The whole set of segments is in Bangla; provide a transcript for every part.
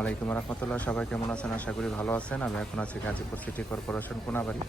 আলাইকুম রহমতুল্লাহ। সবাই কেমন আছেন? আশা করি ভালো আছেন। আমি এখন আছি গাজীপুর সিটি কর্পোরেশন কোনাবাড়ি।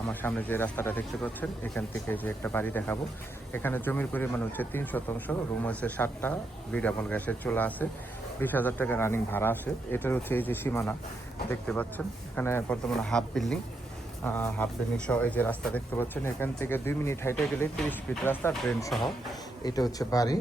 আমার সামনে যে রাস্তাটা দেখতে পাচ্ছেন, এখান থেকে যে একটা বাড়ি দেখাবো। এখানে জমির পরিমাণ হচ্ছে তিন শতাংশ, রুম হচ্ছে সাতটা বিডাবল গ্যাসের চুলা আছে, বিশ হাজার টাকা রানিং ভাড়া আসে এটার হচ্ছে এই যে সীমানা, দেখতে পাচ্ছেন? এখানে বর্তমানে হাফ বিল্ডিং। হাফ বিল্ডিং সহ এই যে রাস্তা দেখতে পাচ্ছেন। এখান থেকে দুই মিনিট হাইটে গেলে তিরিশ ফিট রাস্তা ট্রেন সহ। এটা হচ্ছে বাড়ি,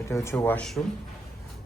এটা হচ্ছে ওয়াশরুম।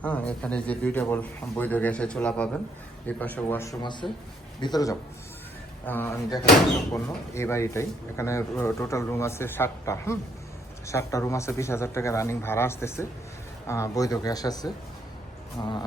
হ্যাঁ এখানে যে দুইটা বল বৈধ গ্যাসে চোলা পাবেন এই পাশে ওয়াশরুম আছে। ভিতরে আহ, আমি দেখাচ্ছি সম্পূর্ণ এই বাড়িটাই। এখানে টোটাল রুম আছে ষাটটা হুম? ষাটটা রুম আছে বিশ হাজার টাকা রানিং ভাড়া আসতেছে। বৈধ গ্যাস আছে।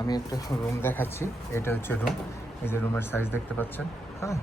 আমি একটা রুম দেখাচ্ছি। এটা হচ্ছে রুম এই যে রুমের সাইজ দেখতে পাচ্ছেন হ্যাঁ?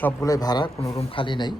সবগুলোই ভাড়া কোনো রুম খালি নেই।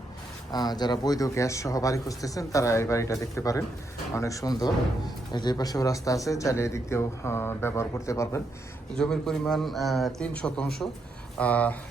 যারা বৈধ গ্যাস সহ বাড়ি খুঁজতেছেন, তারা এই বাড়িটা দেখতে পারেন। অনেক সুন্দর। যে পাশেও রাস্তা আছে, চাইলে এদিক দিয়েও ব্যবহার করতে পারবেন। জমির পরিমাণ তিন শতাংশ।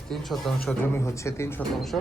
তিন শতাংশ জমি হচ্ছে তিন শতাংশ।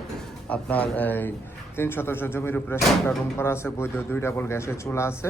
আপনার এই তিন শতাংশ জমির উপরে সাতটা রুম করা আছে, বৈধ দুই ডাবল গ্যাসের চুলা আছে।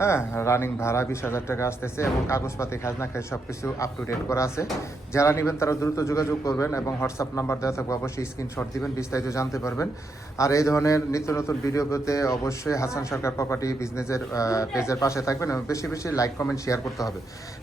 হ্যাঁ রানিং ভাড়া বিশ হাজার টাকা আসতেছে এবং কাগজপাতি, খাজনা খাই সব কিছু আপ টু ডেট করা আছে। যারা নেবেন তারা দ্রুত যোগাযোগ করবেন এবং হোয়াটসঅ্যাপ নাম্বার দেওয়া থাকবে, অবশ্যই স্ক্রিনশট দিবেন, বিস্তারিত জানতে পারবেন। আর এই ধরনের নিত্য নতুন ভিডিও পেতে অবশ্যই হাসান সরকার প্রপার্টি বিজনেসের পেজের পাশে থাকবেন এবং বেশি বেশি লাইক কমেন্ট শেয়ার করতে হবে।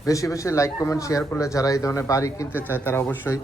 বেশি বেশি লাইক কমেন্ট শেয়ার করলে যারা এই ধরনের বাড়ি কিনতে চায়, তারা অবশ্যই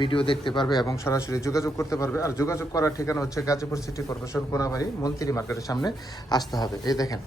ভিডিও দেখতে পারবে এবং সরাসরি যোগাযোগ করতে পারবে। আর যোগাযোগ করার ঠিকানা হচ্ছে গাজীপুর সিটি কর্পোরেশন কোনাবাড়ি, মন্ত্রী মার্কেটের সামনে আসতে হবে। এই দেখেন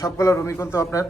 সবগুলো রুমই কিন্তু আপনার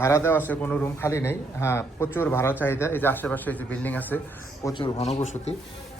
ভাড়া দেওয়া আছে, কোনো রুম খালি নেই। হ্যাঁ প্রচুর ভাড়া চাহিদা। এই যে আশেপাশে যে বিল্ডিং আছে, প্রচুর ঘনবসতি।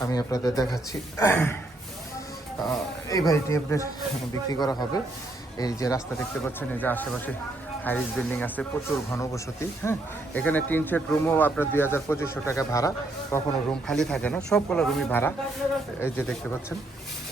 আমি আপনাদের দেখাচ্ছি। এই বাড়িটি আপনার বিক্রি করা হবে। এই যে রাস্তা দেখতে পাচ্ছেন, এই যে আশেপাশে হাইস বিল্ডিং আছে, প্রচুর ঘনবসতি হ্যাঁ? এখানে তিন সেট রুমও আপনার দুই হাজার পঁচিশশো টাকা ভাড়া। কখনো রুম খালি থাকে না, সবগুলো রুমই ভাড়া। এই যে দেখতে পাচ্ছেন,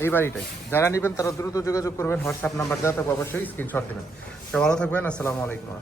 এই বাড়িটাই। যারা নেবেন তারা দ্রুত যোগাযোগ করবেন হোয়াটসঅ্যাপ নাম্বার দেওয়া থাকবে, অবশ্যই স্ক্রিনশট নেবেন তো ভালো থাকবেন, আসসালামু আলাইকুম।